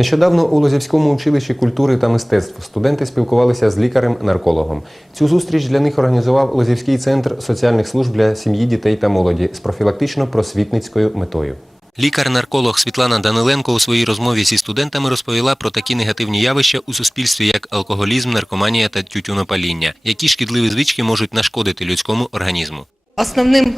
Нещодавно у Лозівському училищі культури та мистецтв студенти спілкувалися з лікарем-наркологом. Цю зустріч для них організував Лозівський центр соціальних служб для сім'ї, дітей та молоді з профілактично-просвітницькою метою. Лікар-нарколог Світлана Даниленко у своїй розмові зі студентами розповіла про такі негативні явища у суспільстві, як алкоголізм, наркоманія та тютюнопаління, які шкідливі звички можуть нашкодити людському організму. Основним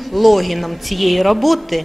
логіном цієї роботи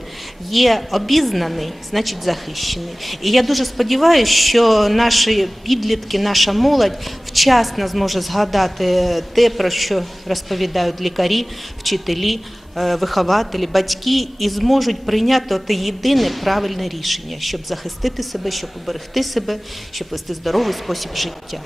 є обізнаний, значить захищений. І я дуже сподіваюся, що наші підлітки, наша молодь вчасно зможе згадати те, про що розповідають лікарі, вчителі, е, вихователі, батьки, і зможуть прийняти те єдине правильне рішення, щоб захистити себе, щоб уберегти себе, щоб вести здоровий спосіб життя.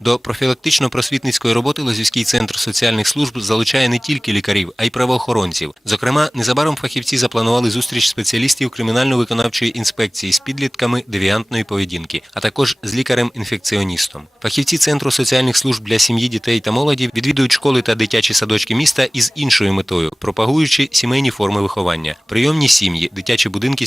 До профілактично-просвітницької роботи Лозівський центр соціальних служб залучає не тільки лікарів, а й правоохоронців. Зокрема, незабаром фахівці запланували зустріч спеціалістів кримінально-виконавчої інспекції з підлітками девіантної поведінки, а також з лікарем-інфекціоністом. Фахівці центру соціальних служб для сім'ї, дітей та молоді відвідують школи та дитячі садочки міста із іншою метою, пропагуючи сімейні форми виховання, прийомні сім'ї, дитячі будинки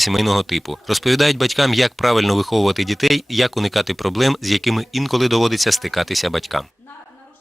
сімейного типу. Розповідають батькам, як правильно виховувати дітей, як уникати проблем, з якими інколи доводиться стикатися батькам.